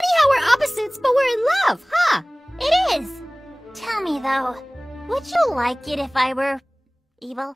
Funny we're opposites, but we're in love, huh? It is. Tell me, though, would you like it if I were evil?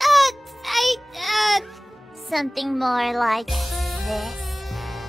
Uh, I, uh... Something more like this?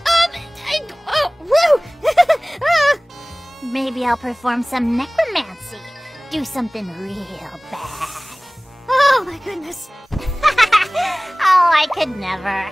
Um, I... Oh, woo! Uh. Maybe I'll perform some necromancy. Do something real bad. oh, my goodness. oh, I could never.